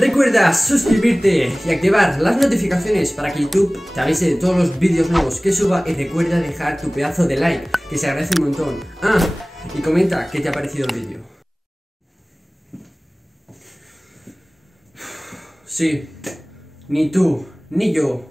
Recuerda suscribirte y activar las notificaciones para que YouTube te avise de todos los vídeos nuevos que suba y recuerda dejar tu pedazo de like, que se agradece un montón. Ah, y comenta qué te ha parecido el vídeo. Sí, ni tú ni yo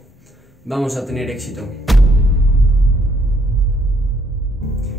vamos a tener éxito.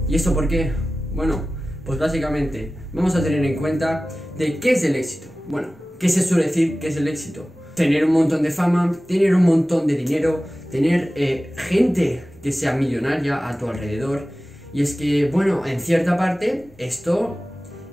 ¿Y esto por qué? Bueno, pues básicamente vamos a tener en cuenta de qué es el éxito. Bueno, ¿qué se suele decir que es el éxito? Tener un montón de fama, tener un montón de dinero, tener eh, gente que sea millonaria a tu alrededor. Y es que, bueno, en cierta parte esto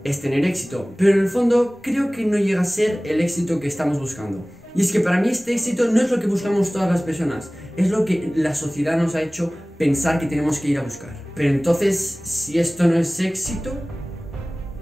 es tener éxito, pero en el fondo creo que no llega a ser el éxito que estamos buscando. Y es que para mí este éxito no es lo que buscamos todas las personas, es lo que la sociedad nos ha hecho pensar que tenemos que ir a buscar. Pero entonces, si esto no es éxito,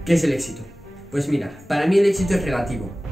¿qué es el éxito? Pues mira, para mí el éxito es relativo.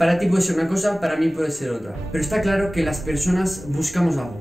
Para ti puede ser una cosa, para mí puede ser otra. Pero está claro que las personas buscamos algo.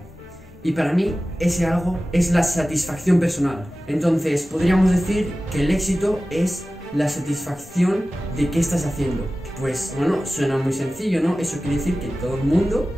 Y para mí ese algo es la satisfacción personal. Entonces podríamos decir que el éxito es la satisfacción de qué estás haciendo. Pues bueno, suena muy sencillo, ¿no? Eso quiere decir que todo el mundo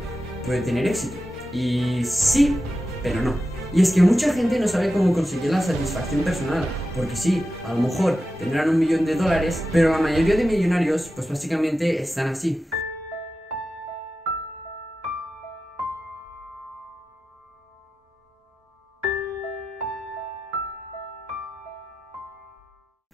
puede tener éxito. Y sí, pero no. Y es que mucha gente no sabe cómo conseguir la satisfacción personal, porque sí, a lo mejor tendrán un millón de dólares, pero la mayoría de millonarios pues básicamente están así.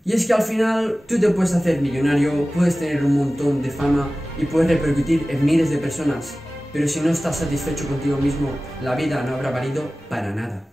Y es que al final tú te puedes hacer millonario, puedes tener un montón de fama y puedes repercutir en miles de personas, pero si no estás satisfecho contigo mismo, la vida no habrá valido para nada.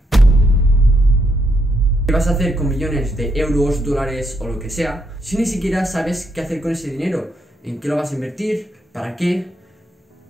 ¿Qué vas a hacer con millones de euros, dólares o lo que sea si ni siquiera sabes qué hacer con ese dinero? ¿En qué lo vas a invertir? ¿Para qué?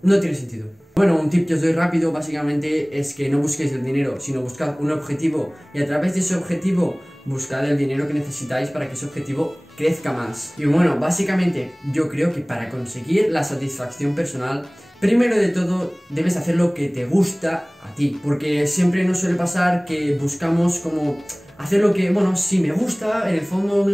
No tiene sentido. Bueno, un tip que os doy rápido básicamente es que no busquéis el dinero, sino buscad un objetivo y a través de ese objetivo buscad el dinero que necesitáis para que ese objetivo crezca más. Y bueno, básicamente yo creo que para conseguir la satisfacción personal, primero de todo debes hacer lo que te gusta a ti, porque siempre nos suele pasar que buscamos como hacer lo que, bueno, sí me gusta, en el fondo me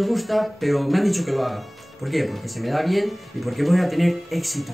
gusta, pero me han dicho que lo haga. ¿Por qué? Porque se me da bien y porque voy a tener éxito.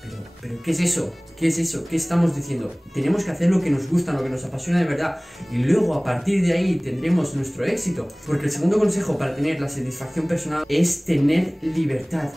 Pero, pero, ¿qué es eso? ¿Qué es eso? ¿Qué estamos diciendo? Tenemos que hacer lo que nos gusta, lo que nos apasiona de verdad. Y luego a partir de ahí tendremos nuestro éxito. Porque el segundo consejo para tener la satisfacción personal es tener libertad.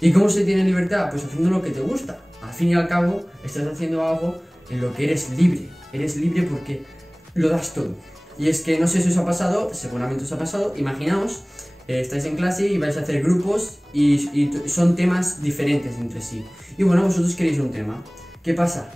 ¿Y cómo se tiene libertad? Pues haciendo lo que te gusta. Al fin y al cabo, estás haciendo algo en lo que eres libre. Eres libre porque lo das todo. Y es que no sé si os ha pasado, seguramente os ha pasado, imaginaos eh, estáis en clase y vais a hacer grupos y, son temas diferentes entre sí. Y bueno, vosotros queréis un tema. ¿Qué pasa?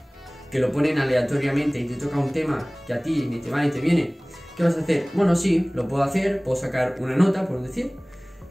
Que lo ponen aleatoriamente y te toca un tema que a ti ni te va ni te viene. ¿Qué vas a hacer? Bueno, sí, lo puedo hacer, puedo sacar una nota, por decir,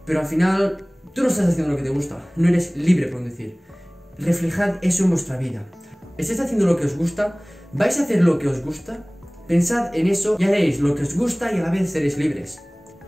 pero al final tú no estás haciendo lo que te gusta, no eres libre, por decir. Reflejad eso en vuestra vida. ¿Estáis haciendo lo que os gusta? ¿Vais a hacer lo que os gusta? Pensad en eso y haréis lo que os gusta y a la vez seréis libres.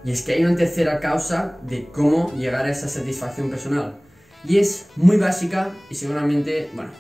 Y es que hay una tercera causa de cómo llegar a esa satisfacción personal. Y es muy básica y seguramente, bueno,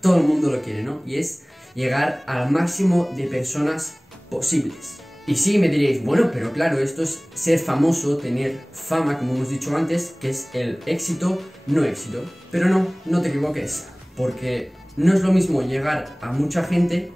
todo el mundo lo quiere, ¿no? Y es llegar al máximo de personas posibles. Y sí, me diréis, bueno, pero claro, esto es ser famoso, tener fama, como hemos dicho antes, que es el éxito, no éxito. Pero no, no te equivoques, porque no es lo mismo llegar a mucha gente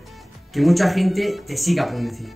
que mucha gente te siga, por decir.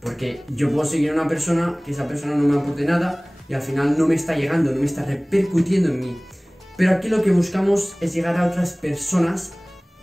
Porque yo puedo seguir a una persona que esa persona no me aporte nada y al final no me está llegando, no me está repercutiendo en mí. Pero aquí lo que buscamos es llegar a otras personas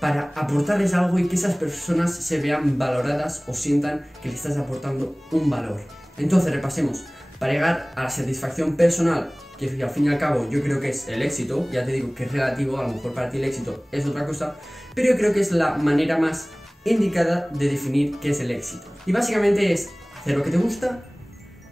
para aportarles algo y que esas personas se vean valoradas o sientan que le estás aportando un valor. Entonces, repasemos. Para llegar a la satisfacción personal, que al fin y al cabo yo creo que es el éxito, ya te digo que es relativo, a lo mejor para ti el éxito es otra cosa, pero yo creo que es la manera más indicada de definir qué es el éxito. Y básicamente es hacer lo que te gusta,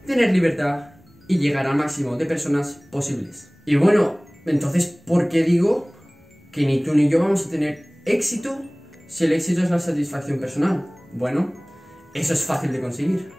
tener libertad y llegar al máximo de personas posibles. Y bueno, entonces, ¿por qué digo que ni tú ni yo vamos a tener éxito si el éxito es la satisfacción personal? Bueno, eso es fácil de conseguir.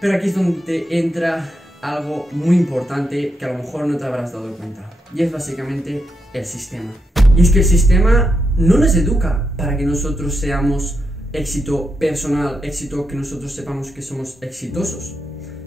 Pero aquí es donde entra algo muy importante que a lo mejor no te habrás dado cuenta. Y es básicamente el sistema. Y es que el sistema no nos educa para que nosotros seamos éxito personal, éxito que nosotros sepamos que somos exitosos,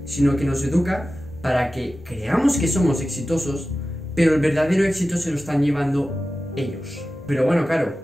sino que nos educa para que creamos que somos exitosos, pero el verdadero éxito se lo están llevando ellos. Pero bueno, claro,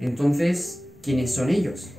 entonces, ¿quiénes son ellos?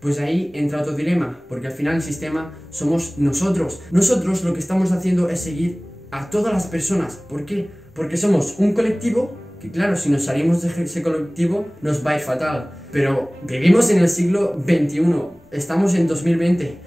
Pues ahí entra otro dilema, porque al final el sistema somos nosotros. Nosotros lo que estamos haciendo es seguir a todas las personas. ¿Por qué? Porque somos un colectivo que claro, si nos salimos de ese colectivo nos va a ir fatal. Pero vivimos en el siglo XXI, estamos en 2020.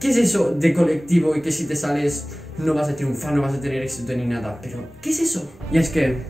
¿Qué es eso de colectivo y que si te sales no vas a triunfar, no vas a tener éxito ni nada? Pero, ¿qué es eso? Y es que,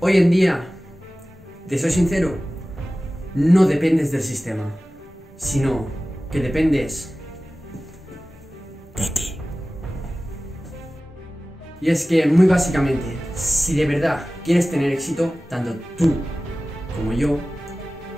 hoy en día, te soy sincero, no dependes del sistema, sino que dependes de ti. Y es que, muy básicamente, si de verdad quieres tener éxito, tanto tú como yo,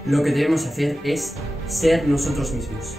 lo que debemos hacer es ser nosotros mismos.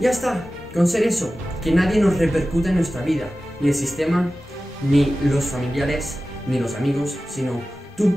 Ya está, con ser eso, que nadie nos repercuta en nuestra vida, ni el sistema, ni los familiares, ni los amigos, sino tú.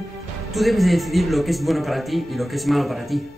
Tú debes de decidir lo que es bueno para ti y lo que es malo para ti.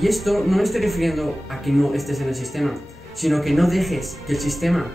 Y esto no me estoy refiriendo a que no estés en el sistema, sino que no dejes que el sistema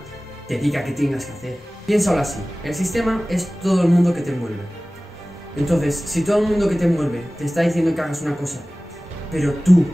te diga qué tengas que hacer. Piénsalo así, el sistema es todo el mundo que te envuelve. Entonces, si todo el mundo que te envuelve te está diciendo que hagas una cosa, pero tú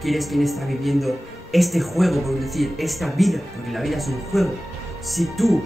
quieres quien está viviendo este juego, por decir, esta vida, porque la vida es un juego, si tú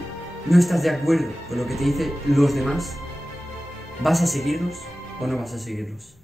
no estás de acuerdo con lo que te dicen los demás, ¿vas a seguirlos o no vas a seguirlos?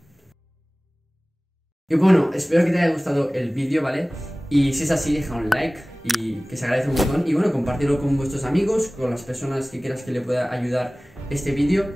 Y bueno, espero que te haya gustado el vídeo, ¿vale? Y si es así, deja un like y que se agradece un montón. Y bueno, compártelo con vuestros amigos, con las personas que quieras que le pueda ayudar este vídeo.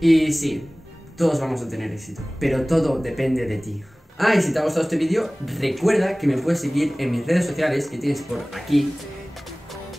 Y sí, todos vamos a tener éxito, pero todo depende de ti. Ah, y si te ha gustado este vídeo, recuerda que me puedes seguir en mis redes sociales que tienes por aquí,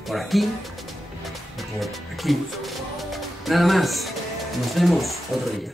por aquí por aquí. Nada más, nos vemos otro día.